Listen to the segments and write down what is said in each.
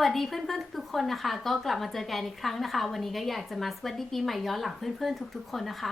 วัสดีเพื่อนๆทุกๆคนนะคะ ก็กลับมาเจอกันอีกครั้งนะคะ วันนี้ก็อยากจะมาสวัสดีปีใหม่ย้อนหลังเพื่อนๆทุก ๆ คนนะคะ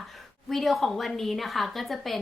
วิดีโอของวันนี้นะคะก็จะเป็น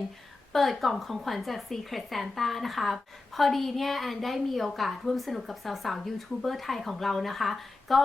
เปิดกล่องของขวัญจาก Secret Santa นะคะ พอดีเนี่ยแอนได้มีโอกาสร่วมสนุกกับสาวๆยูทูบเบอร์ไทยของเรานะคะ ก็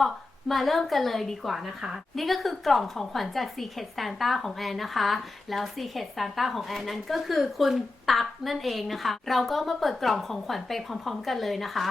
มาเริ่มกันเลยดีกว่านะคะ นี่ก็คือกล่องของขวัญจาก Secret Santa ของแอนนะคะ แล้ว Secret Santa ของแอนนั้นก็คือคุณตั๊กนั่นเองนะคะ เราก็มาเปิดกล่องของขวัญไปพร้อม ๆ กันเลยนะคะ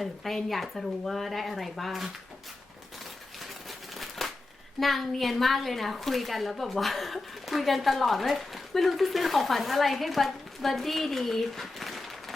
ตื่นเต้นอยากจะรู้ว่าได้อะไรบ้าง นางเนียนมากเลยนะ คุยกันแล้วแบบว่า คุยกันตลอดเลยไม่รู้จะซื้อของขวัญอะไรให้บัดบัดดี้ดี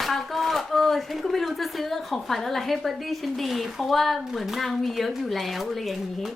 ค่ะก็เออฉันก็ไม่รู้จะซื้อของขวัญอะไรให้บัดดี้ฉันดี เพราะว่าเหมือนนางมีเยอะอยู่แล้วอะไรอย่างนี้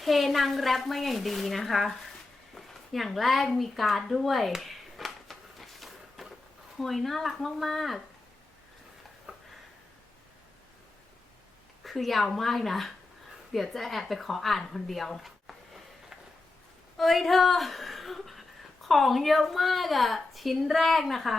เทนางแรปมาอย่างดีนะคะ อย่างแรกมีการ์ดด้วยโหยน่ารักมากๆ คือยาวมากนะ เดี๋ยวจะแอบไปขออ่านคนเดียว เอ้ยเธอ ของเยอะมากอะชิ้นแรกนะคะ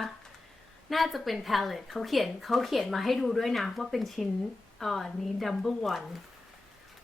น่าจะเป็นแพลเลตเขาเขียนเขาเขียนมาให้ดูด้วยนะ ว่าเป็นชิ้นเอ่อนี้ดัมเบิลวัน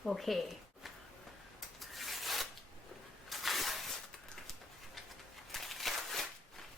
โอเค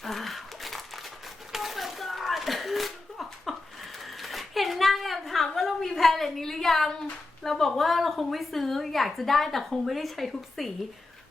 อ่า Oh my god เห็นนางแอบถามว่าเรามีแพลเลตนี้หรือยัง เราบอกว่าเรา คงไม่ซื้ออยากจะได้แต่คงไม่ได้ใช้ทุกสี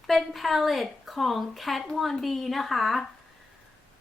เป็นพลเลตของ Kat Von D นะคะ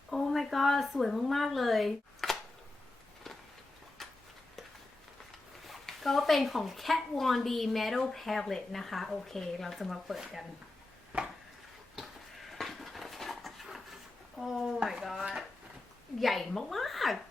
โอ้ my god สวยมาก ๆ เลย ก็เป็นของ Kat Von D Metal Palette นะคะ โอเค เราจะมาเปิดกัน โอ้ my god ใหญ่มากๆ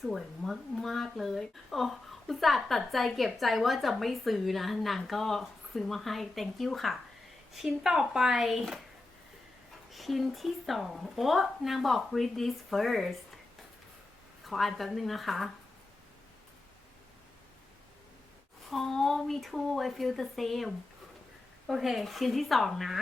สวยมาก ๆ เลย โอ้ อุตส่าห์ตัดใจเก็บใจว่าจะไม่ซื้อนะ นางก็ซื้อมาให้ thank you ค่ะ ชิ้นต่อไป ชิ้นที่สองโอ้นางบอก read this first ขออ่านแป๊บนึงนะคะอ๋อ me too I feel the same โอเค ชิ้นที่สองนะ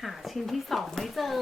หาชิ้นที่สองไม่เจอ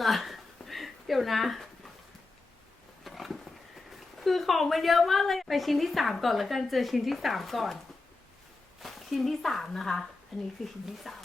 เดี๋ยวนะ คือของมันเยอะมากเลย ไปชิ้นที่สามก่อนแล้วกันเจอชิ้นที่สามก่อน ชิ้นที่สามนะคะ อันนี้คือชิ้นที่สาม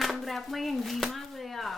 นางแรปมาอย่างดีมากเลยอะ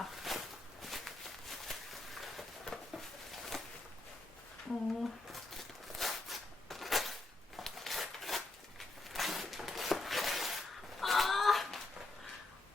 โอ้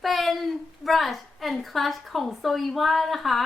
เป็น brush and clutch ของโซอีวานะคะ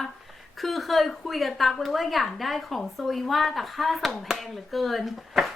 คือเคยคุยกับตั๊กไว้ว่าอยากได้ของโซอีวาแต่ค่าส่งแพงเหลือเกิน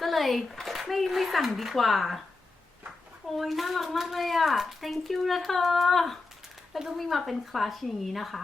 ก็เลยไม่ไม่สั่งดีกว่า โอ้ยน่ารักมากเลยอะ thank you นะเธอ แล้วก็มีมาเป็นคลัชอย่างนี้นะคะ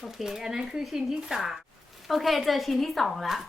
โอเค อันนั้นคือชิ้นที่สามโอเค เจอชิ้นที่สองแล้ว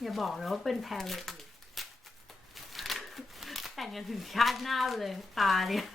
อย่าบอกนะว่าเป็นแพลเลยอีกแต่งกันถึงชาติหน้าเลยตาเนี่ย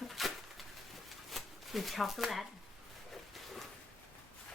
with chocolate oh my god วิดี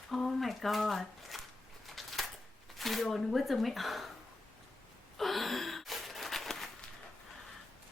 โอนึกว่าจะไม่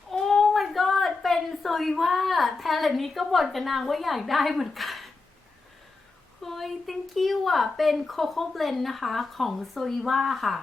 โอ้ my god เป็นโซยว่าแพลเลตนี้ก็บ่นกับนางว่าอยากได้เหมือนกันเฮ้ย thank you อะ เป็นโคโค่เบลนนะคะของโซยว่าค่ะ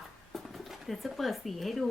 เดี๋ยวจะเปิดสีให้ดู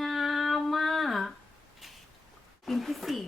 งามมากชิ้นที่สี่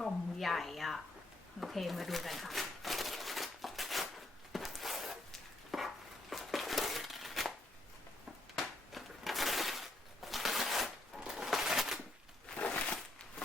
กล่องใหญ่อะโอเค มาดูกันค่ะ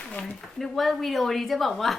โอ้ย นึกว่าวิดีโอนี้จะบอกว่า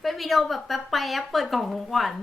เป็นวิดีโอแบบแป๊บๆเปิดกล่องของขวัญ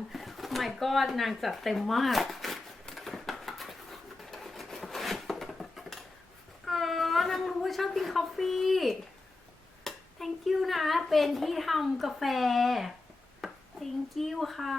my god นางจัดเต็มมากอ๋อนางรู้ว่าชอบกินกาแฟ thank you นะ เป็นที่ทำกาแฟ thank you ค่ะ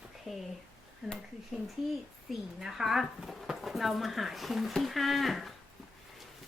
โอเค อันนั้นคือชิ้นที่สี่นะคะ เรามาหาชิ้นที่ห้า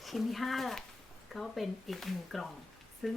ชิ้นที่ห้าก็เป็นอีกหนึ่งกล่องึ่ง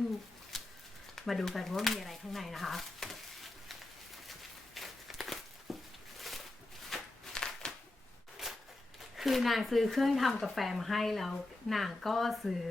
มาดูกันว่ามีอะไรข้างในนะคะ คือนางซื้อเครื่องทำกาแฟมาให้แล้ว นางก็ซื้อ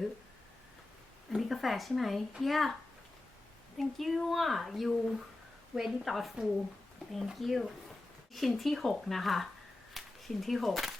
อันนี้กาแฟใช่ไหม yeah thank you you very thoughtful thank you ชิ้นที่ 6 นะคะ ชิ้นที่ 6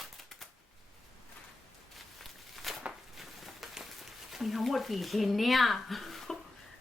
มีทั้งหมดกี่ชิ้นเนี่ย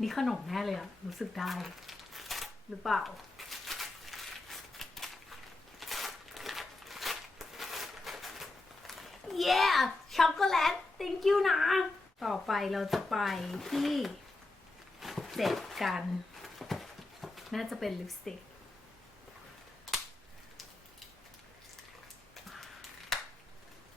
นี่ขนมแน่เลยอะรู้สึกได้ หรือเปล่า yeah ช็อกโกแลต thank you นะ ต่อไปเราจะไปที่เจ็ดกัน น่าจะเป็นลิปสติก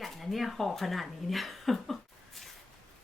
ยันนะเนี่ยห่อขนาดนี้เนี่ย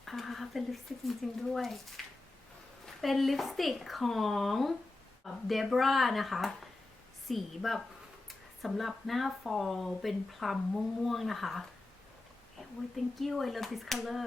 อ่าเป็นลิปสติกจริง ๆ ด้วย เป็นลิปสติกของเดบรานะคะ สีแบบสำหรับหน้าฟอลเป็นพลัมม่วง ๆ นะคะโอ้ย thank you I love this color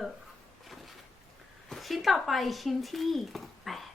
ชิ้นต่อไปชิ้นที่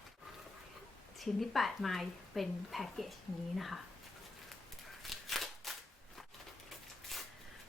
8 ชิ้นที่ 8 มาเป็นแพ็กเกจนี้นะคะ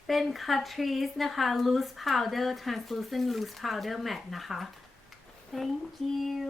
เป็น Catrice นะคะ loose powder translucent loose powder matte นะคะ thank you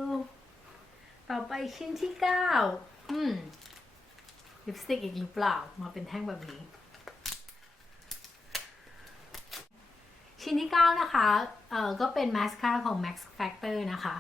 ต่อไปชิ้นที่ 9 อืม ลิปสติกอีกหรือเปล่า มาเป็นแท่งแบบนี้ ชิ้นที่ 9 นะคะ เอ่อ ก็เป็นมาสคาร่าของ Max Factor นะคะ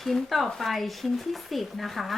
ชิ้นต่อไปชิ้นที่ 10 นะคะ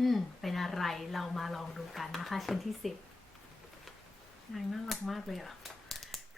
อืม เป็นอะไร เรามาลองดูกันนะคะ ชิ้นที่ 10 นางน่ารักมากเลยอะ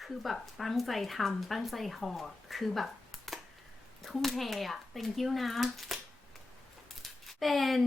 คือแบบตั้งใจทำตั้งใจห่อคือแบบ ทุ่มเทอะ thank you นะ เป็น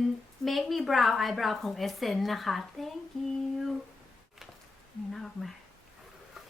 Make Me Brow Eyebrow ของ Essence นะคะ thank you นี่น่ารักไหม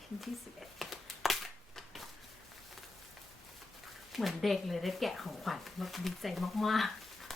ชิ้นที่11เหมือนเด็กเลยได้แกะของขวัญแบบดีใจมาก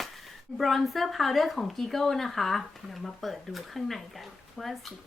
ๆ Bronzer Powder ของ Gigo นะคะ เดี๋ยวมาเปิดดูข้างในกันว่าสี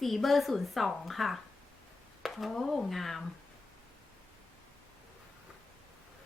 สีเบอร์02ค่ะ โอ้ งาม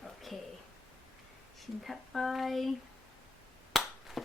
โอเค ชิ้นถัดไป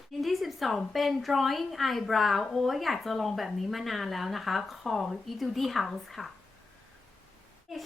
ชิ้นที่ 12 เป็น drawing eyebrow โอ้อยากจะลองแบบนี้มานานแล้วนะคะ ของ Etude House ค่ะ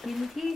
ชิ้นที่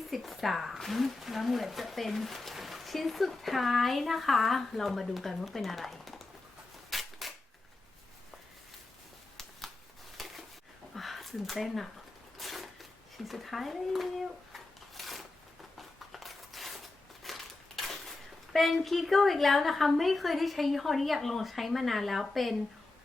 13 แล้วเหมือนจะเป็นชิ้นสุดท้ายนะคะ เรามาดูกันว่าเป็นอะไร อะ ตื่นเต้นอะชิ้นสุดท้ายแล้วเป็นคิโกอีกแล้วนะคะ ไม่เคยได้ใช้ยี่ห้อนี้อยากลองใช้มานานแล้วเป็น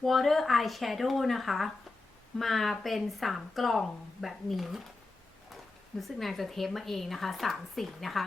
water eye shadow นะคะ มาเป็น 3 กล่องแบบนี้ รู้สึกนางจะเทปมาเองนะคะ 3 สีนะคะ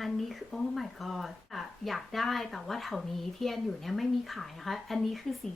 อันนี้คือโอ้ my god อะอยากได้แต่ว่าแถวนี้ที่อันอยู่เนี่ยไม่มีขายนะคะ อันนี้คือสี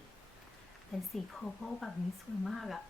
204เป็นสี purple แบบนี้สวยมากอะ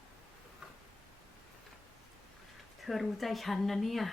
เธอรู้ใจฉันนะเนี่ย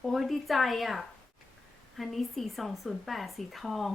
โอ้ยดีใจอะอันนี้สี208สีทอง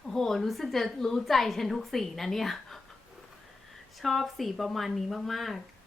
โอ้โห รู้สึกจะรู้ใจฉันทุกสีนะเนี่ย ชอบสีประมาณนี้มากๆ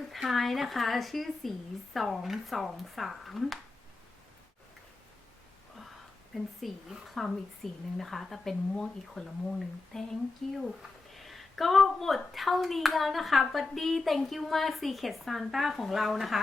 สุดท้ายนะคะ ชื่อสีสองสองสามเป็นสีความอีกสีหนึ่งนะคะ แต่เป็นม่วงอีกคนละม่วงหนึ่ง thank you ก็หมดเท่านี้แล้วนะคะบัดดี้ thank you มาก Secret Santa ของเรานะคะ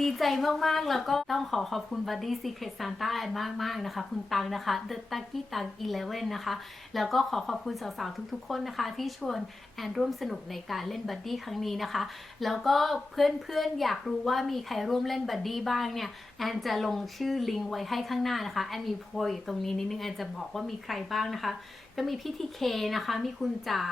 ดีใจมากๆ แล้วก็ต้องขอขอบคุณ Buddy Secret Santa แอนมากๆนะคะ คุณตังนะคะ The Tucky Tang 11นะคะ แล้วก็ขอขอบคุณสาวๆ ทุกๆ คนนะคะ ที่ชวนแอนร่วมสนุกในการเล่นบัดดี้ครั้งนี้นะคะ แล้วก็เพื่อนๆ อยากรู้ว่ามีใครร่วมเล่นบัดดี้บ้างเนี่ย แอนจะลงชื่อลิงก์ไว้ให้ข้างหน้านะคะ แอนมีโพยตรงนี้นิดนึง แอนจะบอกว่ามีใครบ้างนะคะ ก็มีพี่ทีเคนะคะ มีคุณจ๋า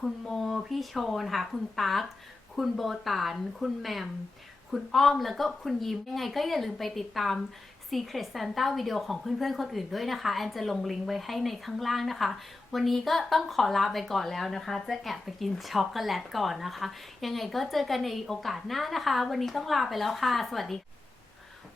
คุณโม พี่โชนค่ะ คุณตั๊ก คุณโบตัน คุณแหมม คุณอ้อมแล้วก็คุณยิ้มยังไงก็อย่าลืมไปติดตาม Secret Santa วิดีโอของเพื่อนๆ คนอื่นด้วยนะคะ แอนจะลงลิงก์ไว้ให้ในข้างล่างนะคะ วันนี้ก็ต้องขอลาไปก่อนแล้วนะคะ จะแอบไปกินช็อกโกแลตก่อนนะคะ ยังไงก็เจอกันในโอกาสหน้านะคะ วันนี้ต้องลาไปแล้วค่ะ สวัสดี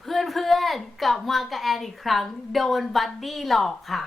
เพื่อนๆกลับมากับแอนอีกครั้ง โดนบัดดี้หลอกค่ะ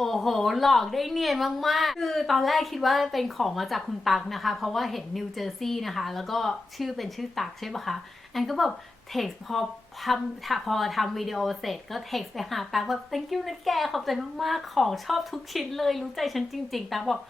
โอ้โห หลอกได้เนียนมาก ๆ คือตอนแรกคิดว่าเป็นของมาจากคุณตักนะคะ เพราะว่าเห็นนิวเจอร์ซีย์นะคะ แล้วก็ชื่อเป็นชื่อตักใช่ปะคะแอนก็แบบเท็กพอทำพอทำวิดีโอเสร็จก็เท็กไปหาตักแบบ thank you นะแกขอบใจมาก ๆ ของชอบทุกชิ้นเลยรู้ใจฉันจริง ๆตักบอก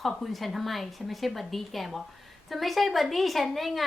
ขอบคุณฉันทำไม ฉันไม่ใช่บัดดี้แกบอก จะไม่ใช่บัดดี้ฉันได้ไง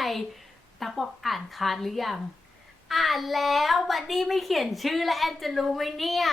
ตักบอกอ่านคาร์ดหรือยัง อ่านแล้วบัดดี้ไม่เขียนชื่อและแอนจะรู้ไหมเนี่ย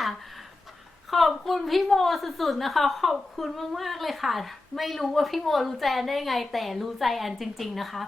ขอบคุณพี่โมสุดๆนะคะ ขอบคุณมากๆเลยค่ะ ไม่รู้ว่าพี่โมรู้ใจแอนได้ไง แต่รู้ใจแอนจริง ๆนะคะ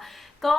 ก็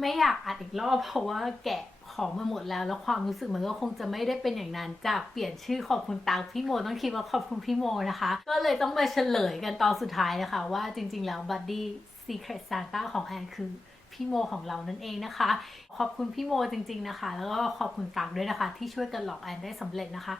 ไม่อยากอัดอีกรอบเพราะว่าแกะของมาหมดแล้ว แล้วความรู้สึกมันก็คงจะไม่ได้เป็นอย่างนั้นจากเปลี่ยนชื่อขอบคุณตามพี่โมต้องคิดว่าขอบคุณพี่โมนะคะ ก็เลยต้องมาเฉลยกันตอนสุดท้ายนะคะ ว่าจริง ๆ แล้วบัดดี้ Secret Santa ของแอนคือ พี่โมของเรานั่นเองนะคะ ขอบคุณพี่โมจริง ๆนะคะ แล้วก็ขอบคุณตังด้วยนะคะ ที่ช่วยกันหลอกแอนได้สำเร็จนะคะ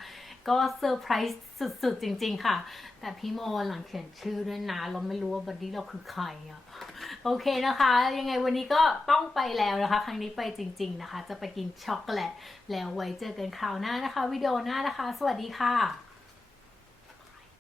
ก็เซอร์ไพรส์สุดๆจริง ๆ ค่ะ แต่พี่โมหลังเขียนชื่อด้วยนะเราไม่รู้ว่าบัดดี้เราคือใครอะโอเคนะคะ ยังไงวันนี้ก็ต้องไปแล้วนะคะ ครั้งนี้ไปจริง ๆนะคะ จะไปกินช็อกโกแลตแล้วไว้เจอกันคราวหน้านะคะวิดีโอหน้านะคะ สวัสดีค่ะ